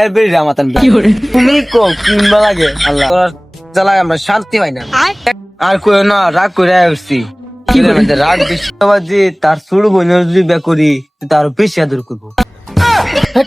এর বেরি রামাতান তুমি কো কিনবা লাগে? আল্লাহ। জ্বালায় আমরা শান্তি না। আর না রাগ করে? আসছি রাগ বেশি তার ছোট বোনের যদি বে করি তার বেশি আদর করব।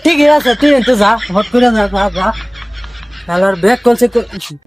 ঠিক আছে তুই যা হট করে যা যা যা। শালার ব্যাগ কলছে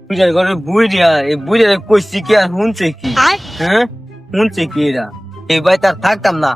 বুঝার ঘরে এই কইছি কি আর শুনছে কি? হ্যাঁ? শুনছে কি এরা? এই বাই তার থাকতাম না।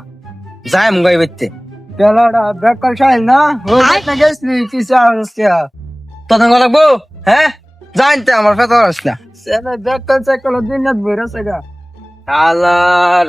যাই মুগাই বেচতে কল শাইল না? ও না গেছলি কি সারস্তা তখন লাগবো? হ্যাঁ? জানতে আমার ফেতা আসলা সেনা ব্যাগ কল সাইকেল দিন না সেগা আলা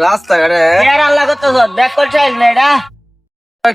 রাস্তাঘাটে। আল্লাহ কত ব্যাগ কল শাইল না এটা?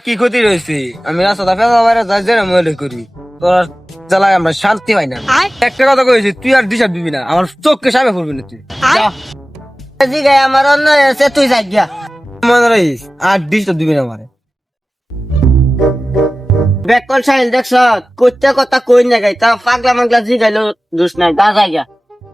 কি ক্ষতি রয়েছে? আমি রাস্তা ফেলা বাইরে যাই যেন মনে করি। তোর জ্বালায় আমরা শান্তি পাই না। একটা কথা কইছি তুই আর ডিসার দিবি না। আমার চোখকে সামনে পড়বি না তুই। জি গায় আমার অন্য তুই যাই গিয়া। মনে রইস আর ডিস্টার্ব দিবি না আমারে। ব্যাগ কল দেখছ কইতে কথা কই না গাই তা পাগলা মাগলা জি গাইলো দোষ নাই দা যাই গিয়া।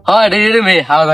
হয় রে রে মে হাওয়া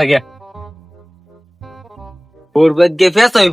ওর বাদ গে ফেস হই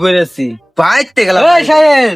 বাইতে গেলাম ওই শাইল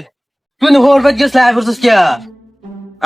তুই বাদ লাই করছিস কিয়া?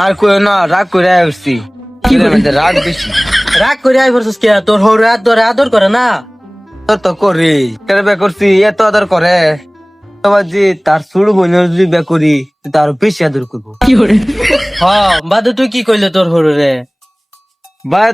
আর কই না রাগ করে আসছি রাগ বেশি রাগ করে আই করছিস কিয়া? তোর হোর আদর আদর করে না? তোর তো করি কেন বে করছি এত আদর করে যে তার ছোট বোনের যদি বে করি তো তার বেশি আদর করব। হ্যাঁ বাদে তুই কি কইলে তোর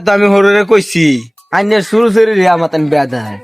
তো আমি হরে কইছি আইনের শুরু শুরু রে আমার তান বেয়া দেয়।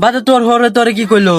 বাদে তোর হোরে তোরে কি কইলো?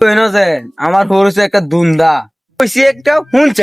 কইন যে আমার হর হচ্ছে একটা দুন্দা। কইছি একটা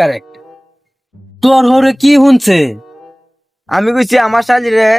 আর একটা। তোর হোরে কি শুনছে আমি কইছি আমার শালি রে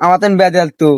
আমার তান বেয়া দেল তো।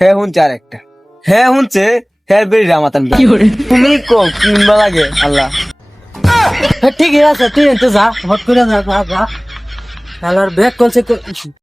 হে হুঁচার একটা। হে হুঁচে হে বেরি রামাতান তুমি কো কিনবা লাগে? আল্লাহ। ঠিক আছে তুই এনতে যা হট করে যা যা যা। শালার ব্যাগ কলছে